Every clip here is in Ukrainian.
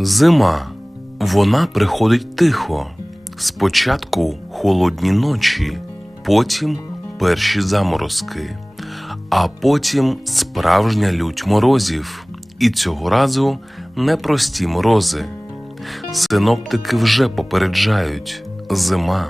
Зима. Вона приходить тихо. Спочатку холодні ночі, потім перші заморозки, а потім справжня лють морозів. І цього разу непрості морози. Синоптики вже попереджають зима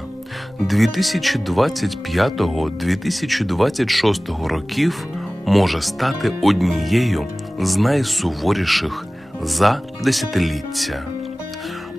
2025-2026 років може стати однією з найсуворіших за десятиліття.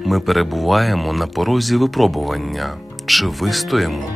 Ми перебуваємо на порозі випробування чи вистоїмо.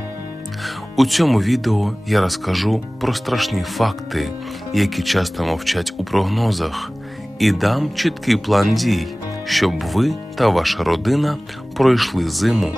У цьому відео я розкажу про страшні факти, які часто мовчать у прогнозах, і дам чіткий план дій, щоб ви та ваша родина пройшли зиму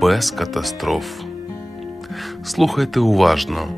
без катастроф. Слухайте уважно.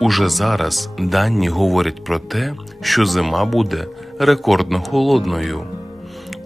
Уже зараз дані говорять про те, що зима буде рекордно холодною.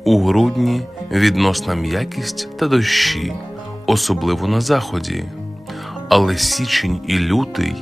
У грудні відносна м'якість та дощі, особливо на заході. Але січень і лютий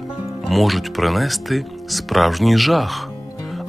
можуть принести справжній жах,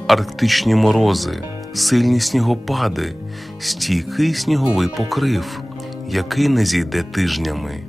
арктичні морози, сильні снігопади, стійкий сніговий покрив, який не зійде тижнями.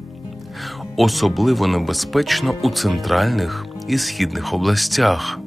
Особливо небезпечно у центральних і східних областях.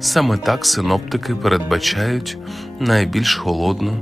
Саме так синоптики передбачають найбільш холодну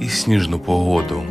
і сніжну погоду.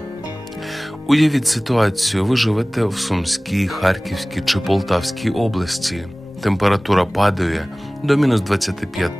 Уявіть ситуацію, ви живете в Сумській, Харківській чи Полтавській області. Температура падає до мінус 25,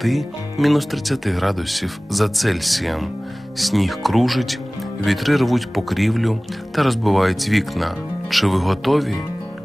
мінус 30 градусів за Цельсієм. Сніг кружить, вітри рвуть покрівлю та розбивають вікна. Чи ви готові?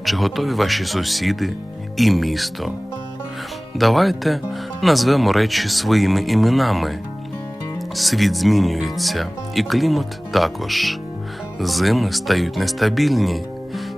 Чи готові ваші сусіди і місто? Давайте назвемо речі своїми іменами. Світ змінюється, і клімат також. Зими стають нестабільні,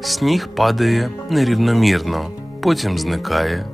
сніг падає нерівномірно, потім зникає,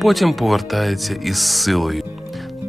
потім повертається із силою.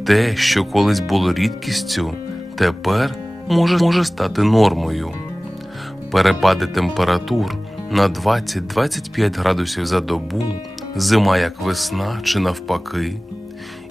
Те, що колись було рідкістю, тепер може, може стати нормою. Перепади температур на 20-25 градусів за добу, зима як весна чи навпаки.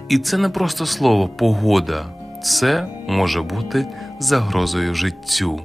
І це не просто слово погода, це може бути загрозою життю.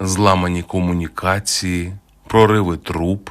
Зламані комунікації, прориви труб,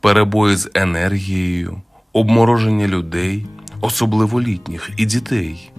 перебої з енергією, обмороження людей, особливо літніх і дітей,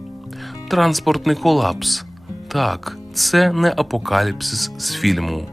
транспортний колапс. Так, це не апокаліпсис з фільму,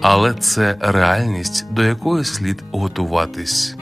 але це реальність, до якої слід готуватись.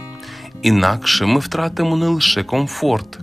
Інакше ми втратимо не лише комфорт,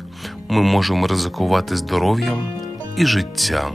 ми можемо ризикувати здоров'ям і життям.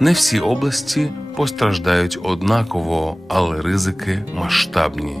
Не всі області постраждають однаково, але ризики масштабні.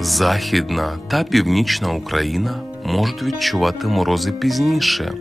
Західна та північна Україна можуть відчувати морози пізніше,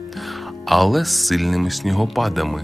але з сильними снігопадами,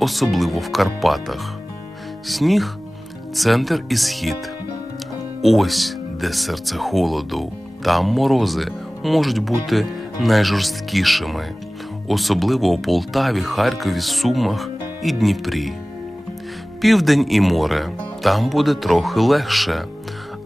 особливо в Карпатах. Сніг центр і схід. Ось де серце холоду, там морози можуть бути найжорсткішими, особливо у Полтаві, Харкові, Сумах і Дніпрі. Південь і море там буде трохи легше,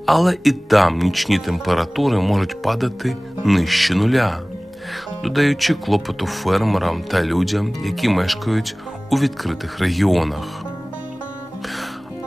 але і там нічні температури можуть падати нижче нуля, додаючи клопоту фермерам та людям, які мешкають у відкритих регіонах.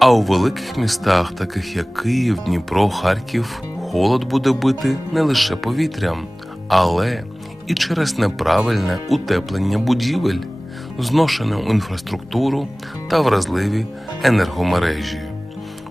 А у великих містах, таких як Київ, Дніпро, Харків, холод буде бити не лише повітрям, але і через неправильне утеплення будівель, зношену інфраструктуру та вразливі енергомережі.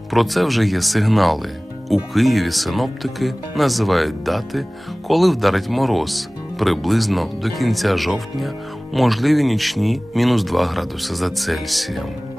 Про це вже є сигнали. У Києві синоптики називають дати, коли вдарить мороз. Приблизно до кінця жовтня можливі нічні мінус 2 градуси за Цельсієм.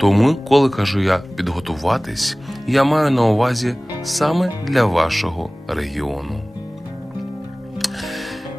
Тому, коли кажу я підготуватись, я маю на увазі саме для вашого регіону.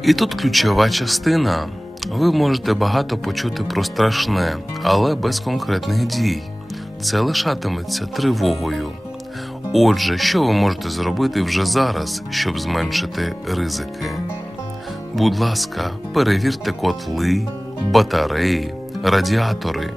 І тут ключова частина. Ви можете багато почути про страшне, але без конкретних дій. Це лишатиметься тривогою. Отже, що ви можете зробити вже зараз, щоб зменшити ризики? Будь ласка, перевірте котли, батареї, радіатори.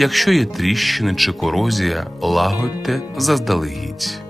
Якщо є тріщини чи корозія, лагодьте заздалегідь.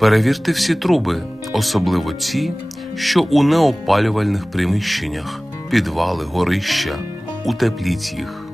Перевірте всі труби, особливо ті, що у неопалювальних приміщеннях, підвали, горища, утепліть їх.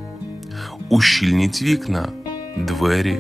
Ущільніть вікна, двері,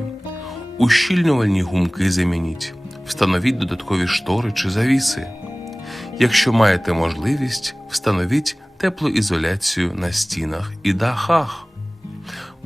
ущільнювальні гумки замініть, встановіть додаткові штори чи завіси. Якщо маєте можливість, встановіть теплоізоляцію на стінах і дахах.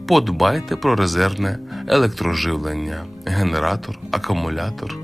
Подбайте про резервне електроживлення, генератор, акумулятор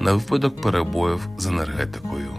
на випадок перебоїв з енергетикою.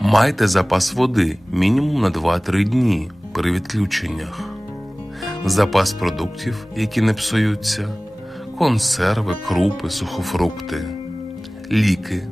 Майте запас води мінімум на 2-3 дні при відключеннях, запас продуктів, які не псуються, консерви, крупи, сухофрукти, ліки,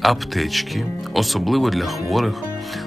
аптечки, особливо для хворих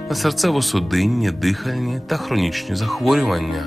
на серцево-судинні, дихальні та хронічні захворювання,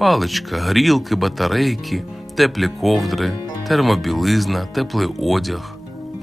паличка, грілки, батарейки, теплі ковдри, термобілизна, теплий одяг,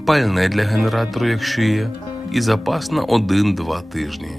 пальне для генератору, якщо є, і запас на 1-2 тижні.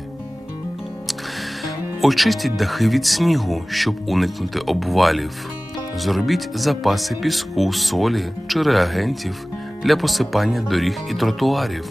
Очистіть дахи від снігу, щоб уникнути обвалів. Зробіть запаси піску, солі чи реагентів для посипання доріг і тротуарів.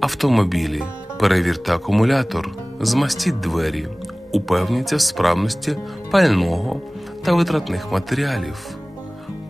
Автомобілі. Перевірте акумулятор, змастіть двері, упевніться в справності пального та витратних матеріалів.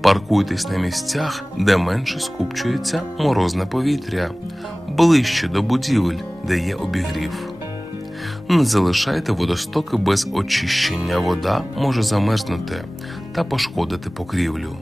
Паркуйтесь на місцях, де менше скупчується морозне повітря, ближче до будівель, де є обігрів. Не залишайте водостоки без очищення, вода може замерзнути та пошкодити покрівлю.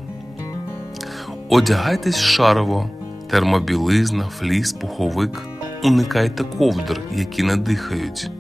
Одягайтесь шарово, термобілизна, фліс, пуховик. Уникайте ковдр, які не дихають.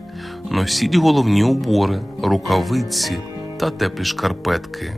Носіть головні убори, рукавиці та теплі шкарпетки.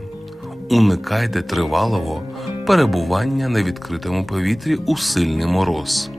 Уникайте тривалого перебування на відкритому повітрі у сильний мороз.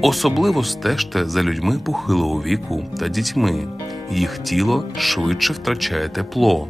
Особливо стежте за людьми похилого віку та дітьми. Їх тіло швидше втрачає тепло.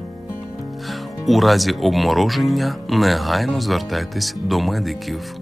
У разі обмороження негайно звертайтесь до медиків.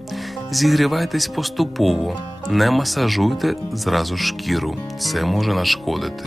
Зігрівайтесь поступово, не масажуйте зразу шкіру, це може нашкодити.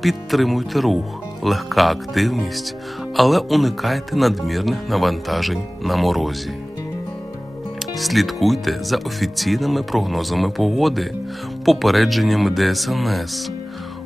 Підтримуйте рух, легка активність, але уникайте надмірних навантажень на морозі. Слідкуйте за офіційними прогнозами погоди, попередженнями ДСНС.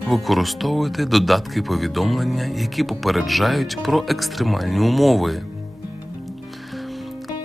Використовуйте додатки повідомлення, які попереджають про екстремальні умови.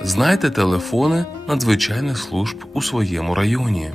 Знайте телефони надзвичайних служб у своєму районі.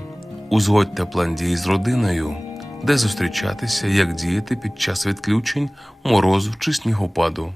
Узгодьте план дій з родиною, де зустрічатися, як діяти під час відключень, морозу чи снігопаду.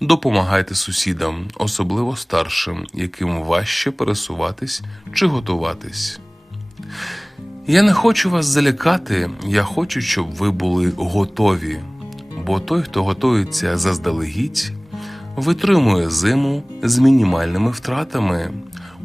Допомагайте сусідам, особливо старшим, яким важче пересуватись чи готуватись. Я не хочу вас залякати, я хочу, щоб ви були готові, бо той, хто готується заздалегідь, витримує зиму з мінімальними втратами.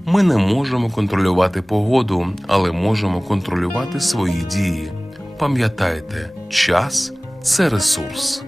Ми не можемо контролювати погоду, але можемо контролювати свої дії. Пам'ятайте, час це ресурс.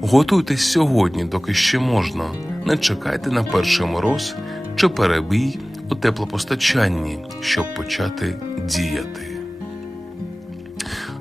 Готуйтесь сьогодні, доки ще можна. Не чекайте на перший мороз чи перебій у теплопостачанні, щоб почати діяти.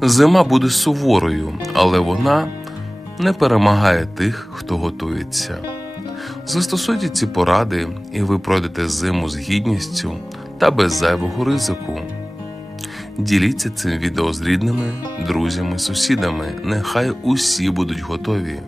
Зима буде суворою, але вона не перемагає тих, хто готується. Застосуйте ці поради, і ви пройдете зиму з гідністю та без зайвого ризику. Діліться цим відео з рідними, друзями, сусідами. Нехай усі будуть готові.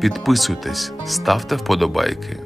Підписуйтесь, ставте вподобайки.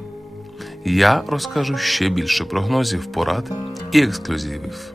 Я розкажу ще більше прогнозів, порад і ексклюзивів.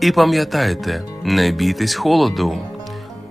І пам'ятайте, не бійтесь холоду,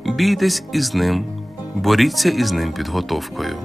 бійтесь із ним, боріться із ним підготовкою.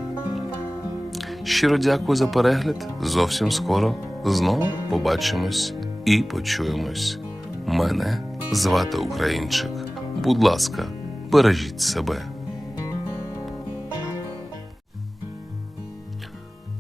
Щиро дякую за перегляд. Зовсім скоро знову побачимось і почуємось. Мене звати Українчик. Будь ласка, бережіть себе.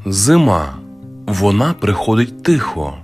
Зима. Вона приходить тихо.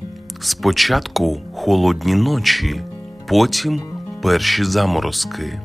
Спочатку холодні ночі, потім перші заморозки,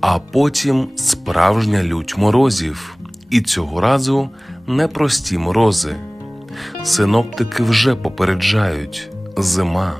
а потім справжня лють морозів. І цього разу непрості морози. Синоптики вже попереджають зима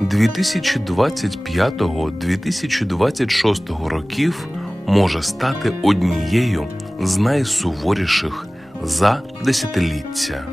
2025-2026 років може стати однією з найсуворіших за десятиліття.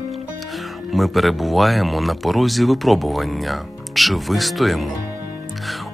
Ми перебуваємо на порозі випробування чи вистоїмо.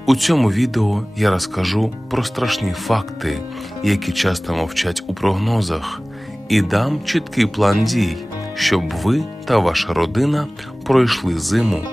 У цьому відео я розкажу про страшні факти, які часто мовчать у прогнозах, і дам чіткий план дій, щоб ви та ваша родина пройшли зиму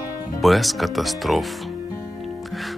без катастроф.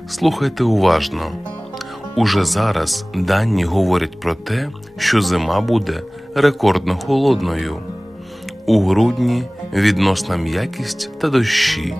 Слухайте уважно. Уже зараз дані говорять про те, що зима буде рекордно холодною. У грудні відносна м'якість та дощі,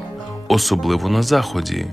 особливо на заході.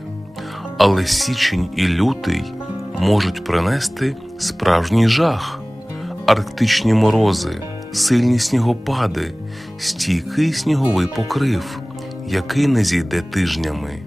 Але січень і лютий можуть принести справжній жах, арктичні морози, сильні снігопади, стійкий сніговий покрив, який не зійде тижнями.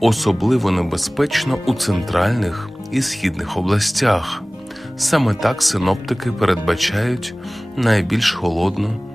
Особливо небезпечно у центральних і східних областях. Саме так синоптики передбачають найбільш холодну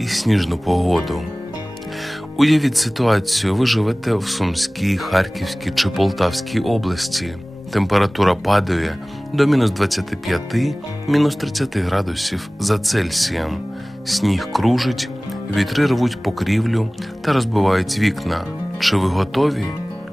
і сніжну погоду. Уявіть ситуацію, ви живете в Сумській, Харківській чи Полтавській області. Температура падає до мінус 25, мінус 30 градусів за Цельсієм. Сніг кружить, вітри рвуть покрівлю та розбивають вікна. Чи ви готові?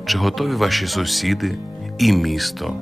Чи готові ваші сусіди і місто?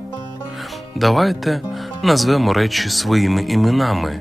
Давайте назвемо речі своїми іменами.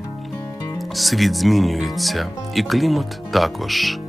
Світ змінюється, і клімат також.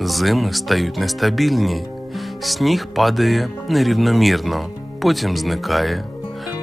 Зими стають нестабільні, сніг падає нерівномірно, потім зникає,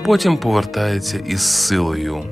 потім повертається із силою.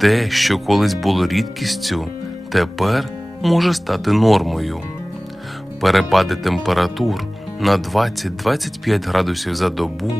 Те, що колись було рідкістю, тепер може стати нормою. Перепади температур на 20-25 градусів за добу,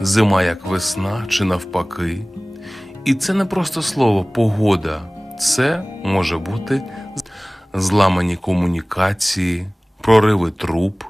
зима як весна чи навпаки. І це не просто слово погода, це може бути зламані комунікації, прориви труб,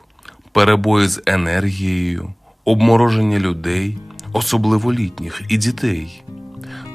перебої з енергією, обмороження людей, особливо літніх і дітей,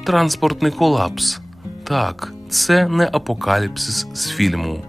транспортний колапс. Так, це не апокаліпсис з фільму,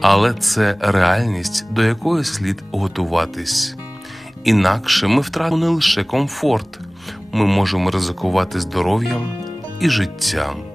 але це реальність, до якої слід готуватись. Інакше ми втратимо не лише комфорт, ми можемо ризикувати здоров'ям і життям.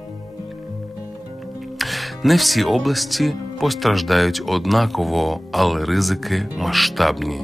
Не всі області постраждають однаково, але ризики масштабні.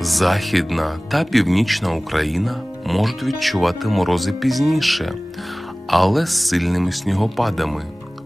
Західна та північна Україна можуть відчувати морози пізніше, але з сильними снігопадами,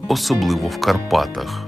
особливо в Карпатах.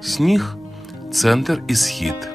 Сніг центр і схід.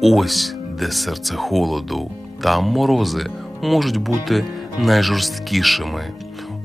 Ось де серце холоду. Там морози можуть бути найжорсткішими,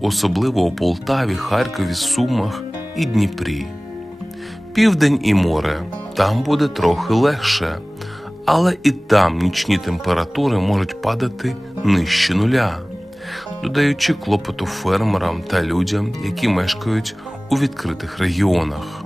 особливо у Полтаві, Харкові, Сумах і Дніпрі. Південь і море там буде трохи легше, але і там нічні температури можуть падати нижче нуля, додаючи клопоту фермерам та людям, які мешкають у відкритих регіонах.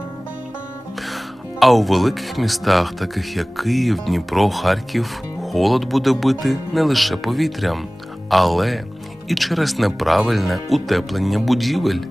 А у великих містах, таких як Київ, Дніпро, Харків, холод буде бити не лише повітрям, але і через неправильне утеплення будівель,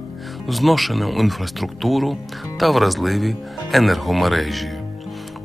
зношену інфраструктуру та вразливі енергомережі.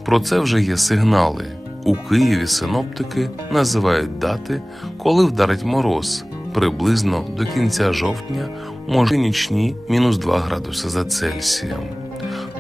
Про це вже є сигнали. У Києві синоптики називають дати, коли вдарить мороз. Приблизно до кінця жовтня може нічні мінус 2 градуси за Цельсієм.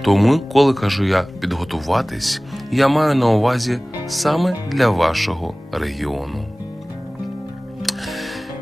Тому, коли кажу я підготуватись, я маю на увазі саме для вашого регіону.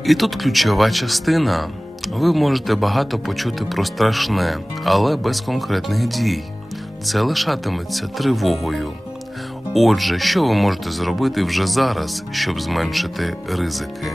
І тут ключова частина. Ви можете багато почути про страшне, але без конкретних дій. Це лишатиметься тривогою. Отже, що ви можете зробити вже зараз, щоб зменшити ризики?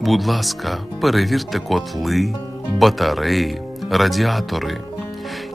Будь ласка, перевірте котли, батареї, радіатори.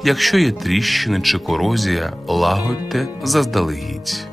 Якщо є тріщини чи корозія, лагодьте заздалегідь.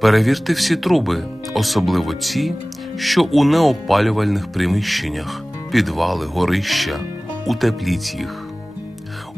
Перевірте всі труби, особливо ті, що у неопалювальних приміщеннях, підвали, горища, утепліть їх.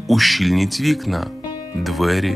Ущільніть вікна, двері,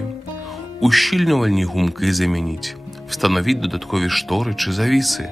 ущільнювальні гумки замініть, встановіть додаткові штори чи завіси.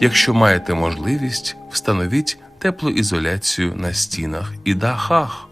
Якщо маєте можливість, встановіть теплоізоляцію на стінах і дахах.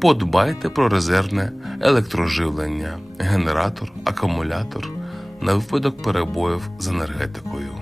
Подбайте про резервне електроживлення, генератор, акумулятор на випадок перебоїв з енергетикою.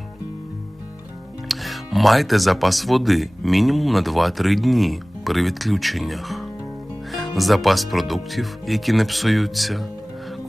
Майте запас води мінімум на 2-3 дні при відключеннях, запас продуктів, які не псуються,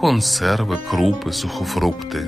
консерви, крупи, сухофрукти,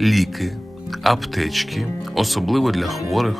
ліки, аптечки, особливо для хворих